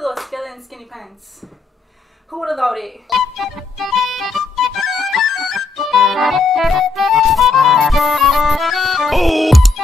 skeleton skinny pants. Who would have thought it?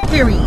Period.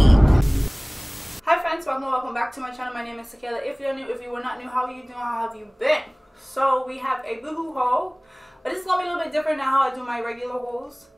Hi friends, welcome welcome back to my channel. My name is Sakaela. If you're new, if you were not new, how are you doing? How have you been? So we have a boohoo haul, but this is gonna be a little bit different than how I do my regular hauls.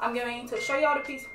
I'm going to show y'all the piece.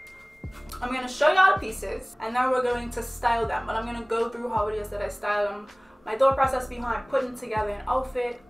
I'm gonna show y'all the pieces, and then we're going to style them. But I'm gonna go through how it is that I style them, my thought process behind putting together an outfit,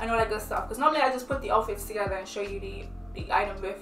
and all that good stuff. Because normally I just put the outfits together and show you the the item with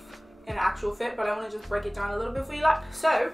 an actual fit, but I want to just break it down a little bit for you lot. So,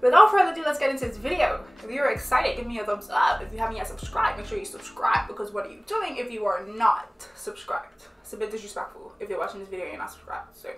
without further ado, let's get into this video. If you're excited, give me a thumbs up. If you haven't yet subscribed, make sure you subscribe because what are you doing if you are not subscribed? It's a bit disrespectful if you're watching this video and you're not subscribed. So,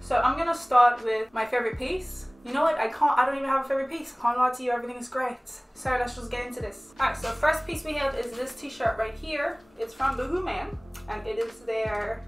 so I'm gonna start with my favorite piece. You know what? I can't. I don't even have a favorite piece. Can't lie to you. Everything is great. So let's just get into this. All right. So first piece we have is this T-shirt right here. It's from Boohoo Man, and it is their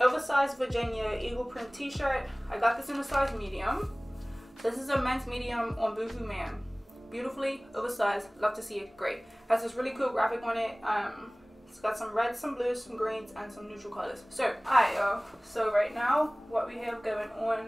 oversized Virginia eagle print t-shirt. I got this in a size medium. This is a men's medium on Boohoo Man. Beautifully oversized. Love to see it. Great. Has this really cool graphic on it. Um, it's got some reds, some blues, some greens, and some neutral colors. So, alright y'all. So right now, what we have going on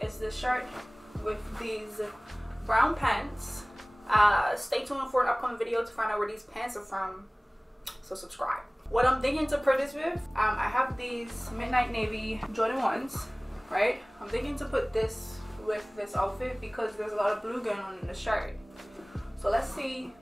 is this shirt with these brown pants. Uh, stay tuned for an upcoming video to find out where these pants are from. So subscribe. What I'm thinking to put this with, um, I have these Midnight Navy Jordan 1s, right? I'm thinking to put this with this outfit because there's a lot of blue going on in the shirt. So let's see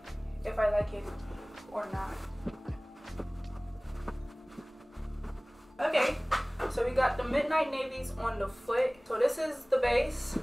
if I like it or not. Okay, so we got the Midnight Navies on the foot. So this is the base.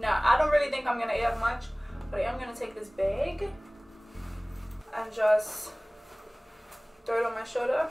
Now, I don't really think I'm going to add much, but I am going to take this bag and just throw it on my shoulder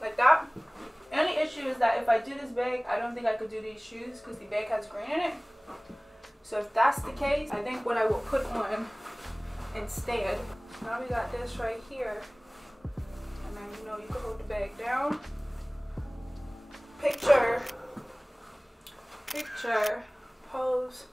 like that. The only issue is that if I do this bag, I don't think I could do these shoes because the bag has green in it. So if that's the case, I think what I will put on instead, now we got this right here. And then, you know, you hold the bag down. Picture, picture, pose,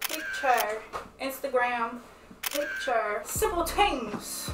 picture, Instagram, picture, simple things.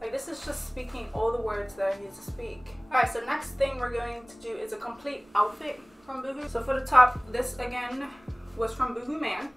Like this is just speaking all the words that I need to speak. Alright, so next thing we're going to do is a complete outfit from Boohoo. So for the top, this again was from Boohoo Man.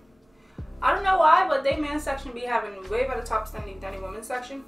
I don't know why, but they men's section be having way better tops than the, than the section.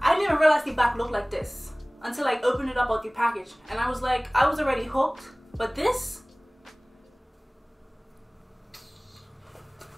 I didn't even realize the back looked like this until I opened it up out the package. And I was like, I was already hooked. But this,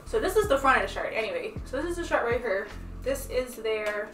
so this is the front of the shirt anyway. So this is the shirt right here. This is their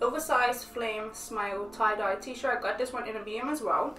oversized flame smile tie-dye t-shirt. I got this one in a medium as well.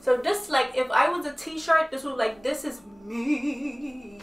So this like if I was a t-shirt, this would like this is me.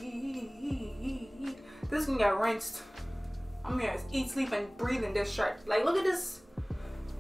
This can get rinsed. I'm gonna eat, sleep, and breathe in this shirt. Like look at this.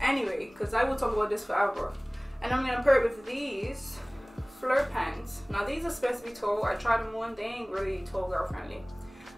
Anyway, because I will talk about this forever. And I'm gonna pair it with these flirt pants. Now these are supposed to be tall. I tried them on, they ain't really tall girl friendly.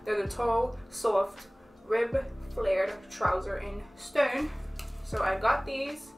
They're the tall, soft, rib flared trouser in stone. So I got these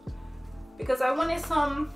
because I wanted some,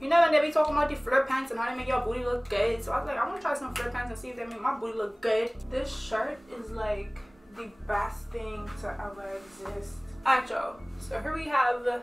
you know when they be talking about the flirt pants and how they make your booty look good. So I was like, I want to try some flirt pants and see if they make my booty look good. This shirt is like the best thing to ever exist. Alright y'all, so here we have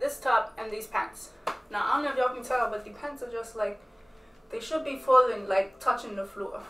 this top and these pants. Now I don't know if y'all can tell, but the pants are just like, they should be falling like touching the floor.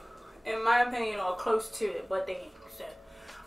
In my opinion, or close to it, but they ain't. So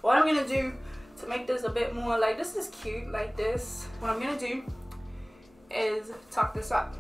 what I'm gonna do to make this a bit more like this is cute like this what I'm gonna do is tuck this up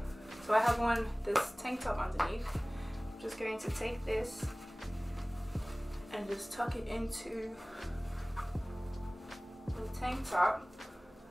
so I have on this tank top underneath I'm just going to take this and just tuck it into tank top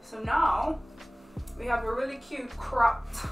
so now we have a really cute cropped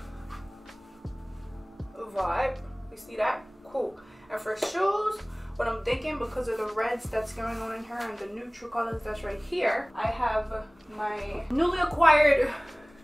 vibe you see that cool and for shoes what I'm thinking because of the reds that's going on in here and the neutral colors that's right here, I have my newly acquired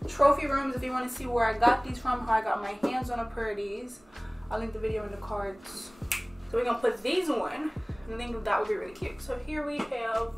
trophy rooms if you want to see where I got these from, how I got my hands on a pair of these. I'll link the video in the cards. So we're to put these on. I think that would be really cute. So here we have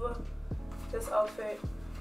this outfit.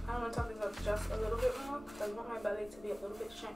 I'm going to tuck this up just a little bit more because I want my belly to be a little bit shiny.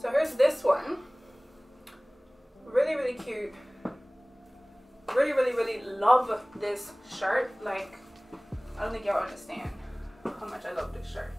So here's this one. Really, really cute really really really love this shirt like I don't think y'all understand how much I love this shirt.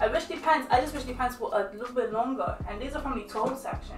I wish the pants, I just wish the pants were a little bit longer. And these are from the tall section.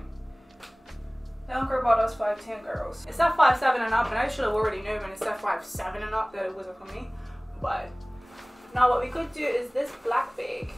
Young girl bought us 5'10 girls. It's that 5'7 and up, and I should have already known when it's that 5'7 and up that it wasn't for me. But now what we could do is this black bag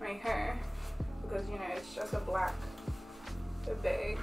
right here. Because you know it's just a black bag.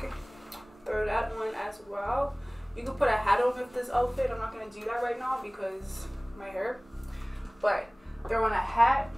Throw that on as well. You could put a hat on with this outfit. I'm not gonna do that right now because my hair. But throw on a hat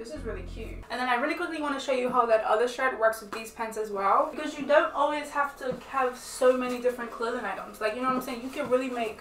this is really cute. And then I really quickly want to show you how that other shirt works with these pants as well. Because you don't always have to have so many different clothing items. Like, you know what I'm saying? You can really make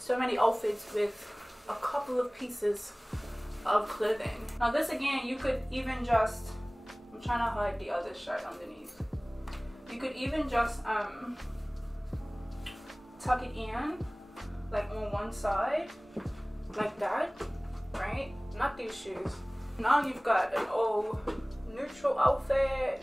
so many outfits with a couple of pieces of clothing. Now this again, you could even just, I'm trying to hide the other shirt underneath. You could even just um, tuck it in, like on one side, like that, right? Not these shoes now you've got an old neutral outfit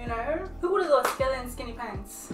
you know who would have thought skeleton skinny pants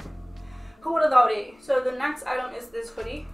who would have thought it so the next item is this hoodie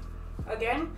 again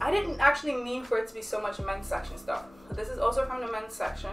i didn't actually mean for it to be so much men's section stuff this is also from the men's section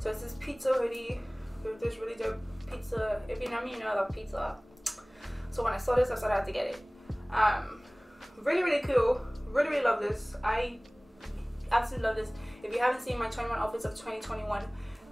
so it's this pizza hoodie with this really dope pizza if you know me you know i love pizza so when i saw this i said i had to get it um really really cool really really love this i absolutely love this if you haven't seen my 21 outfits of 2021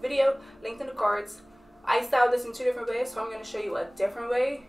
video, linked in the cards. I styled this in two different ways, so I'm going to show you a different way.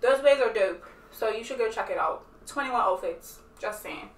Those ways are dope, so you should go check it out. 21 outfits, just saying.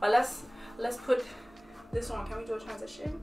But let's let's put this on. Can we do a transition?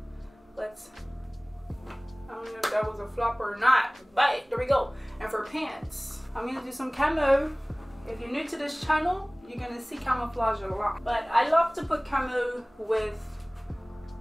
Let's. I don't know if that was a flop or not, but there we go. And for pants, I'm gonna do some camo. If you're new to this channel, you're gonna see camouflage a lot. But I love to put camo with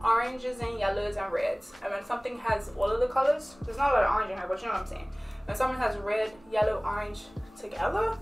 oranges and yellows and reds. And when something has all of the colors, there's not a lot of orange in here, but you know what I'm saying. When something has red, yellow, orange together,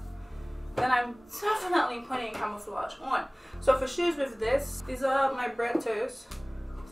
then I'm definitely putting camouflage on. So for shoes with this, these are my bred toes.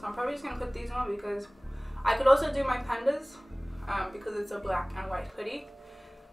So I'm probably just gonna put these on because I could also do my pandas um, because it's a black and white hoodie.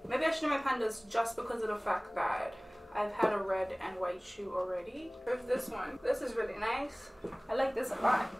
Maybe I should do my pandas just because of the fact that I've had a red and white shoe already. Here's this one. This is really nice. I like this a lot.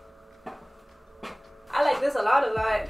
I like this a lot, a lot.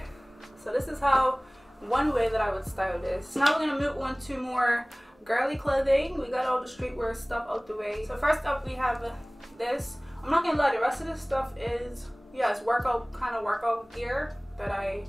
So this is how one way that I would style this. Now we're gonna move on to more girly clothing. We got all the streetwear stuff out the way. So first up we have this. I'm not gonna lie, the rest of this stuff is, yes, workout, kind of workout gear that I,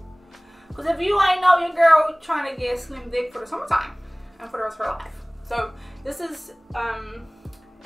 because if you ain't know your girl trying to get slim thick for the summertime and for the rest of her life. So this is um,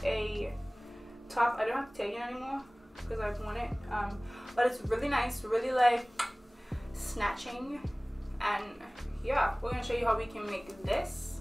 a top. I don't have to take it anymore because I've worn it. Um, but it's really nice, really like snatching. And yeah, we're gonna show you how we can make this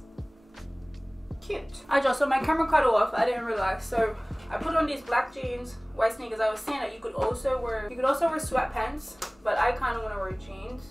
cute. I just so my camera cut off. I didn't realize. So I put on these black jeans, white sneakers. I was saying that you could also wear you could also wear sweatpants, but I kind of want to wear jeans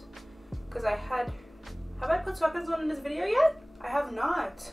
because I had. Have I put sweatpants on in this video yet? I have not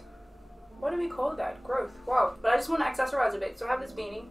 what do we call that? Growth. Wow. But I just want to accessorize a bit. So I have this beanie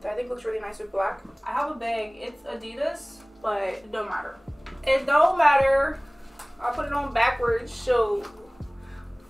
that I think looks really nice with black. I have a bag. It's Adidas, but it don't matter. It don't matter. I'll put it on backwards so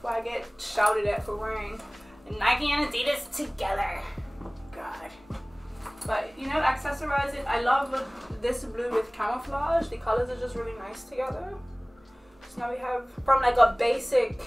I get shouted at for wearing Nike and Adidas together. God. But, you know, accessorize it. I love this blue with camouflage. The colors are just really nice together. So now we have from like a basic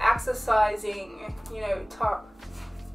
exercising, you know, top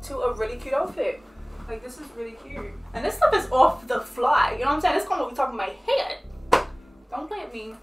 to a really cute outfit. Like this is really cute. And this stuff is off the fly. You know what I'm saying? This kind of we talking my head. Don't play with me.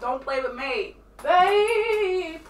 Don't play with me. Baby,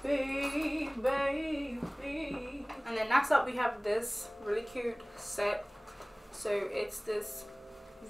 baby. And then next up we have this really cute set. So it's this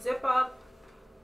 zip up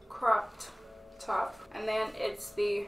cropped top. And then it's the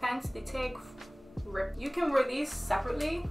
pants, the tag rip. You can wear these separately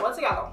or together.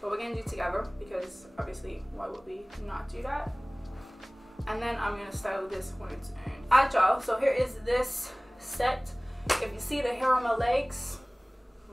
But we're gonna do together because obviously why would we not do that? And then I'm gonna style this on its own. Y'all, so here is this set. If you see the hair on my legs,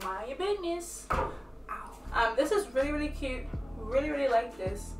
mind your business. Um, this is really, really cute. Really, really like this.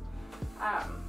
Um,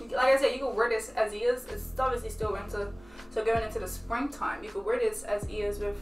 like I said, you can wear this as is. It's obviously still winter. So going into the springtime, you could wear this as is with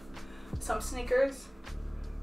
some sneakers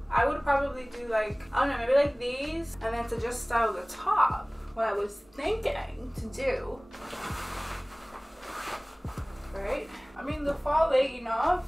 I would probably do like, I don't know, maybe like these and then to just style the top. What I was thinking to do, right? I mean, the fall late enough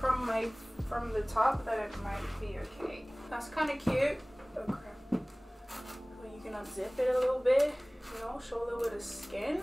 from my, from the top that it might be okay. That's kind of cute. Okay. Well, you can unzip it a little bit, you know, show a little bit of skin.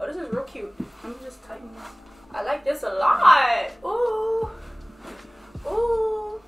Oh, this is real cute. Let me just tighten this. I like this a lot. Ooh. Ooh.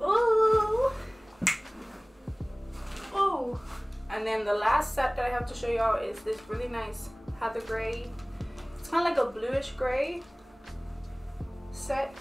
Ooh. Ooh. And then the last set that I have to show y'all is this really nice heather gray. It's kind of like a bluish gray set.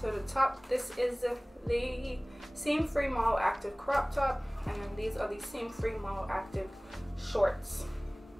So the top, this is the, the seam free model active crop top. And then these are the seam free model active shorts.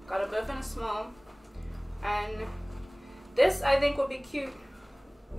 Got a both in a small. And this I think will be cute.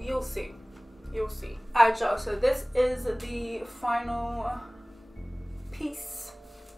You'll see. You'll see. Alright y'all, so this is the final piece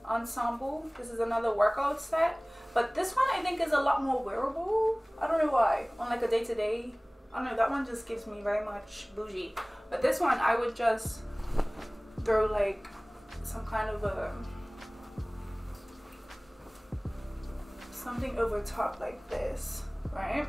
ensemble. This is another workout set. But this one I think is a lot more wearable. I don't know why. On like a day to day. Oh, I don't know, that one just gives me very much bougie. But this one I would just throw like some kind of a something over top like this, right?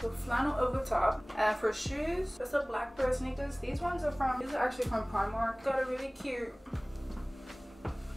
So flannel over top. And for shoes, it's a black pair of sneakers. These ones are from, these are actually from Primark. Got a really cute,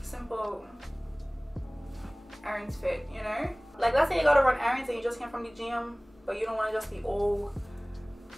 simple errands fit, you know? Like let's say you gotta run errands and you just came from the gym, but you don't wanna just be all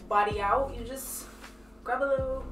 body out. You just grab a little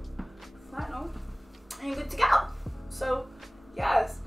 flannel and you're good to go. So yes,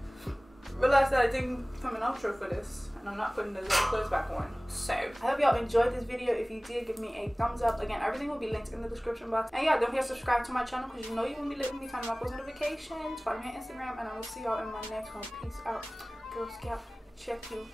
realized that I didn't film an outro for this and I'm not putting the clothes back on. So I hope y'all enjoyed this video. If you did, give me a thumbs up. Again, everything will be linked in the description box. And yeah, don't forget to subscribe to my channel because you know you will be letting me my post notifications. Follow me on Instagram and I will see y'all in my next one. Peace out. Girl Scout. Check you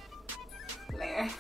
later.